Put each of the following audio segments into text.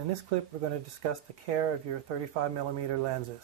in this clip we're going to discuss the care of your 35 millimeter lenses.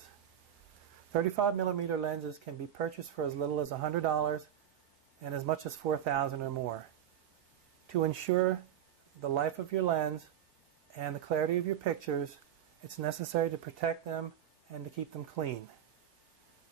35 millimeter lenses can be purchased for as little as $100 and as much as 4,000 or more. To ensure the life of your lens and the clarity of your pictures, it's necessary to protect them and to keep them clean.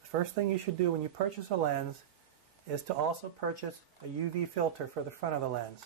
The first thing you should do when you purchase a lens is to also purchase a UV filter for the front of the lens.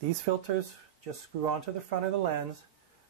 These filters just screw onto the front of the lens.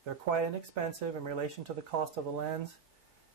They're quite inexpensive in relation to the cost of the lens.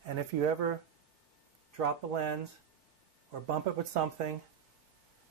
And if you ever drop the lens or bump it with something,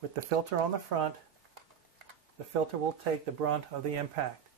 with the filter on the front, the filter will take the brunt of the impact.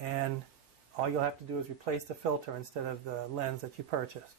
And all you'll have to do is replace the filter instead of the lens that you purchased.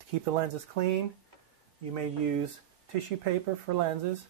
To keep the lenses clean, you may use tissue paper for lenses.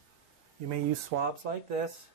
You may use swabs like this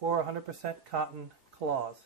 or 100% cotton cloths.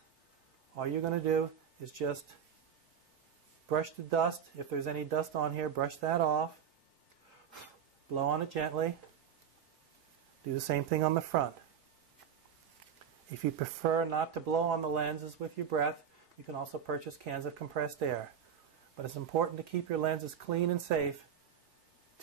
All you're going to do is just brush the dust. If there's any dust on here, brush that off. Blow on it gently. Do the same thing on the front. If you prefer not to blow on the lenses with your breath, you can also purchase cans of compressed air. But it's important to keep your lenses clean and safe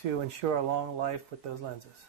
to ensure a long life with those lenses.